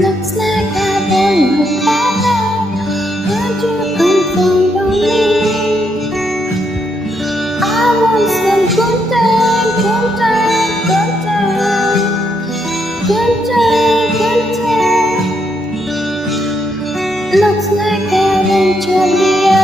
looks like I've been better. battle. You complain on me. I want some good time, good time, good time, good time, good time. Looks like I've been to be a